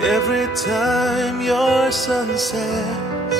Every time your sun sets,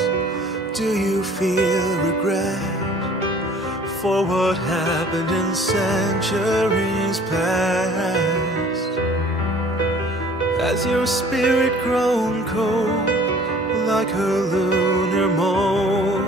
do you feel regret for what happened in centuries past? Has your spirit grown cold like a lunar mole?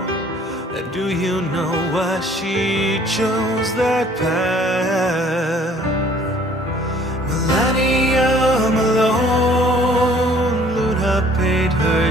And do you know why she chose that path?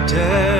Paid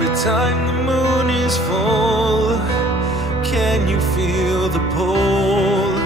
Every time the moon is full, can you feel the pull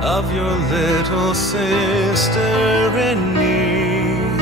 of your little sister in need?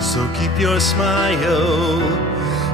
So keep your smile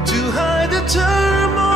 to hide the turmoil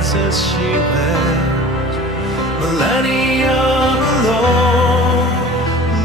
as she went. Millennium alone,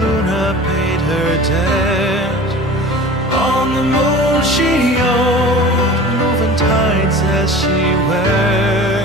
Luna paid her debt. On the moon she owned, moving tides as she went.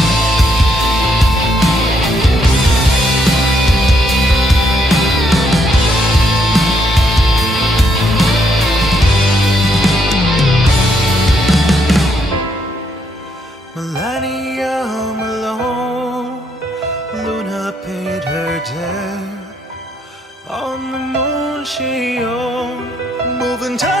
She moving tides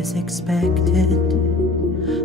is expected,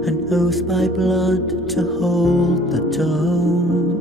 an oath by blood to hold the tone.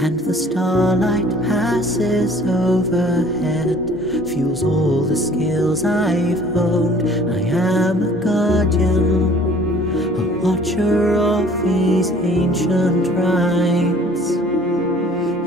And the starlight passes overhead, fuels all the skills I've honed. I am a guardian, a watcher of these ancient rites.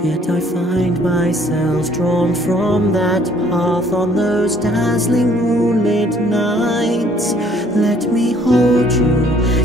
Yet I find myself drawn from that path on those dazzling moonlit nights. Let me hold you,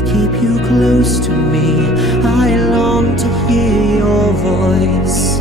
keep you close to me. I long to hear your voice.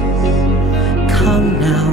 Come now,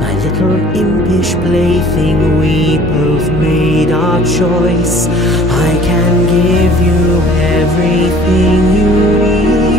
my little impish plaything, we both made our choice. I can give you everything you need.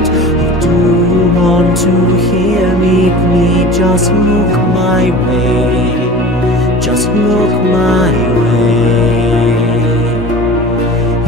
Want to hear me plead? Just look my way. Just look my way.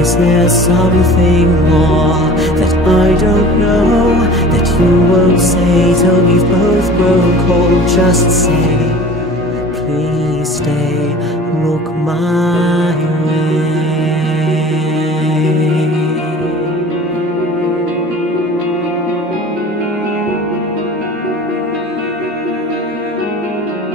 Is there something more that I don't know that you won't say till we've both grown cold? Just say, please stay, look my way.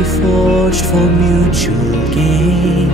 We forged for mutual gain.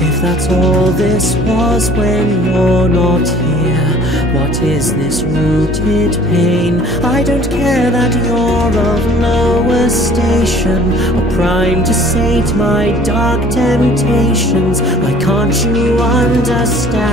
If that's all this was when you're not here, what is this rooted pain? I don't care that you're of lower station or primed to sate my dark temptations. Why can't you understand?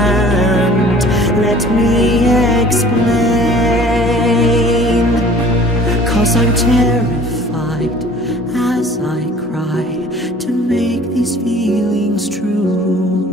Let me explain. Cause I'm terrified I cry to make these feelings true.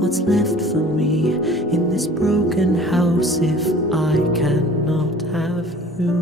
What's left for me in this broken house if I cannot have you?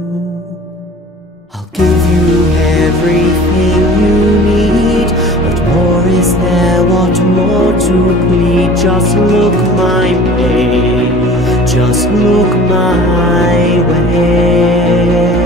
I'll give you everything you need. What more is there? What more to plead? Just look my way. Just look my way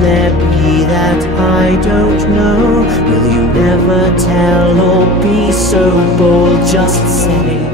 there be that I don't know? Will you never tell or be so bold? Just say,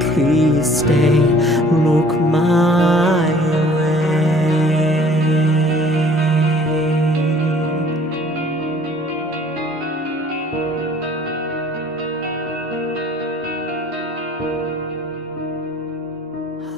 please stay, look my way.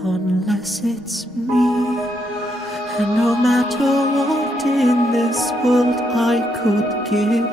Unless it's me. And no matter what in this world I could give,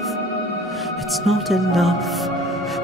it's not enough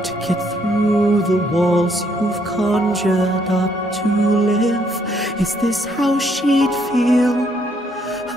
to get through the walls you've conjured up to live. Is this how she'd feel?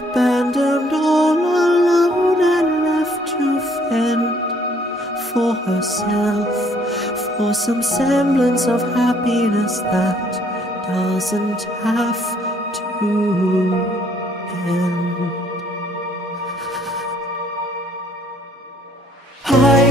Abandoned all alone and left to fend for herself, for some semblance of happiness that doesn't have to I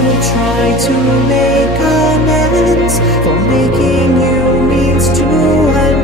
will try to make amends for making you means to an